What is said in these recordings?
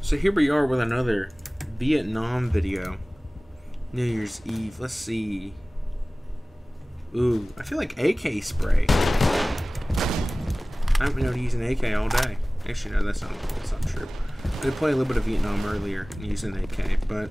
So here we are with another Vietnam video. New Year's Eve. Let's see. Ooh, I feel like AK spray. I haven't been able to use an AK all day. Actually, no, that's not that's not true. I did play a little bit of Vietnam earlier and using an AK, but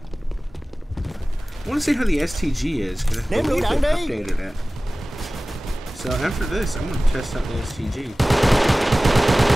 I want to see how the STG is because I believe they updated it. So after this, I'm going to test out the STG.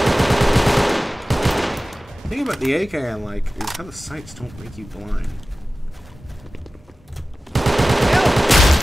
The thing about the AK I like is how the sights don't make you blind.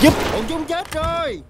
Giúp Bọn chúng chết rồi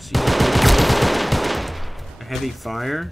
So a heavy fire.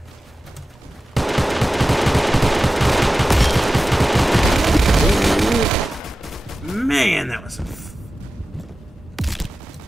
Man, that was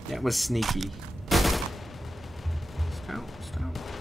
that was sneaky. Stop, stop.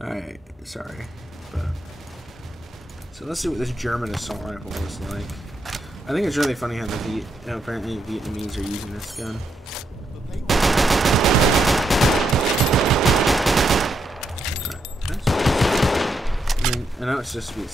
Alright, sorry. But, so let's see what this German assault rifle is like. I think it's really funny how the Viet, apparently Vietnamese are using this gun. I mean, I know it's just to be.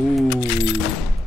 Ooh.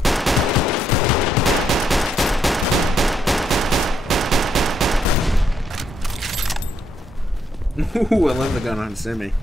Ooh, I love the gun on Semi.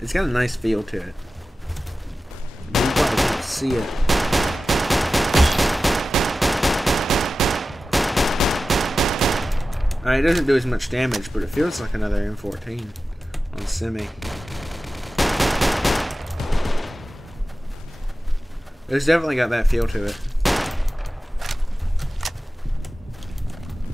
It's got a nice feel to it. You probably can't see it. Uh, it doesn't do as much damage, but it feels like another M14 on Semi. It's definitely got that feel to it.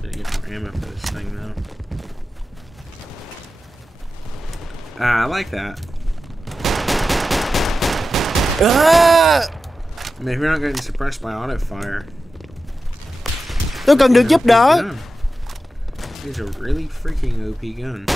Gotta get more ammo for this thing now. Ah, I like that. à, mean, if you're not getting suppressed by auto fire, Tôi cần được giúp đỡ. It's a really freaking OP gun.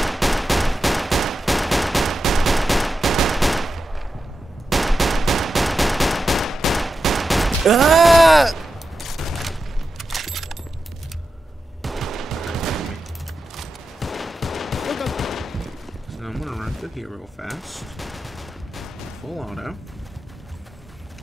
à, ah Tôi cần So I'm gonna run through here real fast. Full auto.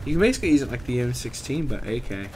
You can basically use it like the M16, but AK.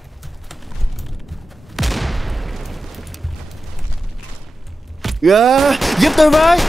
Yeah, get tôi với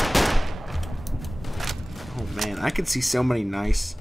Oh man, I could see so many nice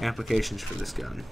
applications for this gun.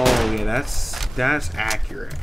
Oh yeah, that's that's accurate.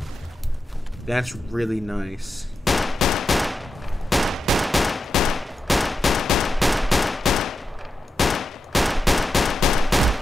That's really nice.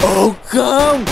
Oh, không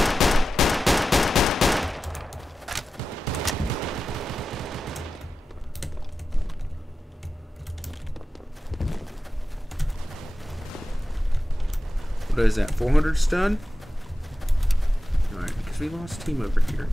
What is that? 400 stun? We lost team over here.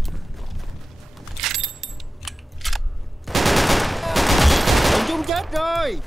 Bọn chúng chết rồi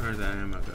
Where'd that ammo go?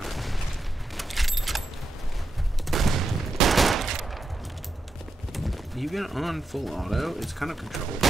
Even on full auto, it's kind of controlled.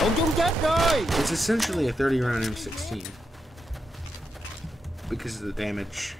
Bọn chúng chết rồi It's essentially a 30 round M16. Because of the damage.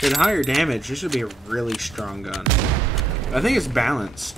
The higher damage, this would be a really strong gun. I think it's balanced.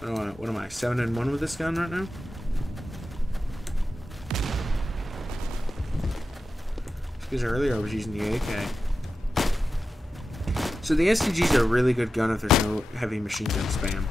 What am I, what am I 7 and 1 with this gun right now? Because earlier I was using the AK. So the STG is a really good gun if there's no heavy machine gun spam.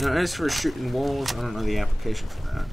Now, as for shooting walls, I don't know the application for that.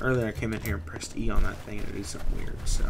Earlier I came in here and pressed E on that thing and it did something weird, so.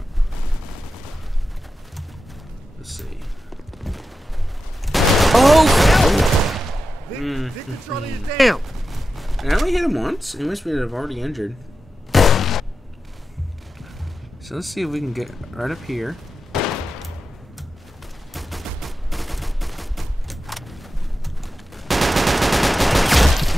Let's see. Ồ Mm. Damn I only hit him once. He must be have already injured. So let's see if we can get right up here.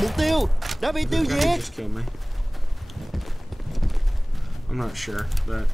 Mục tiêu đã bị tiêu I think he diệt. just killed me. I'm not sure, but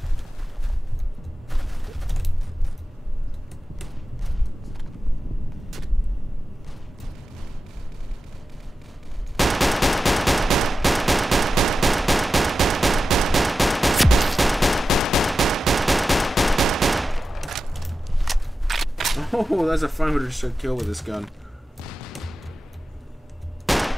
Oh, that's a 500 shot kill with this gun.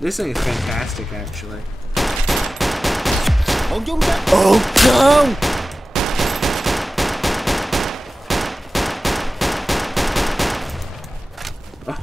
This thing is fantastic, actually. Bọn chúng chết. Ồ không.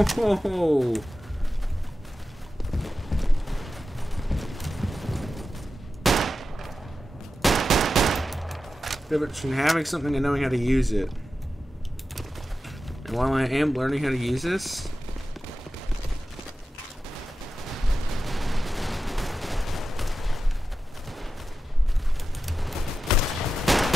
Oh, difference between having something and knowing how to use it. And while I am learning how to use this,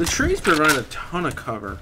the trees provide a ton of cover.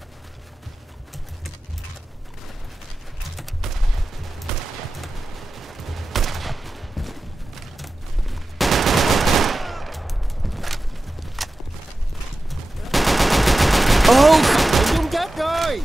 Oh, Ồ. Bọn chúng chết rồi.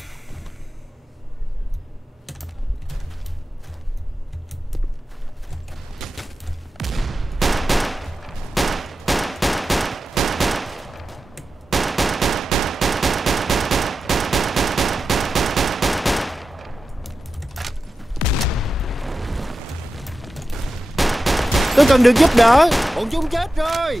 Tôi cần được giúp đỡ. Bọn chúng chết rồi.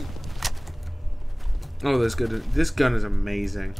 Oh, this good. This gun is amazing.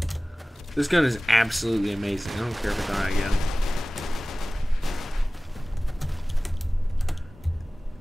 This gun is absolutely amazing. I don't care if I die again.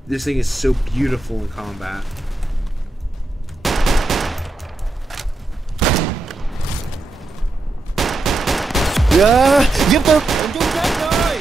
This thing is so beautiful in combat. Dạ, giúp tôi. Bọn chúng chết rồi.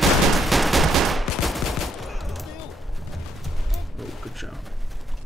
Oh, good job.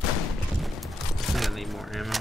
I think I need more ammo.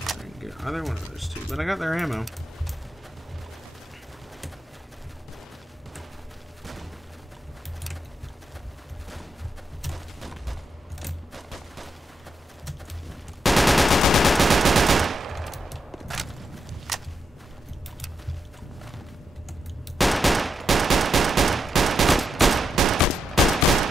I didn't get either one of those two, but I got their ammo.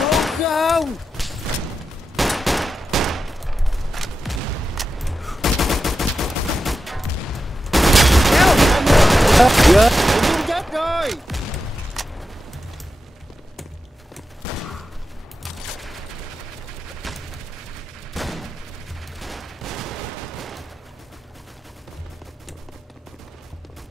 Ồ không. Dạ. Bọn chúng chết rồi.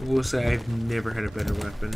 I will say I've never had a better weapon.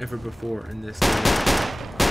Ever before in this game.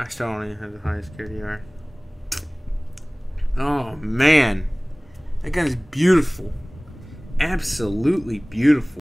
I still don't even have the highest KDR. Oh man, that gun is beautiful, absolutely beautiful.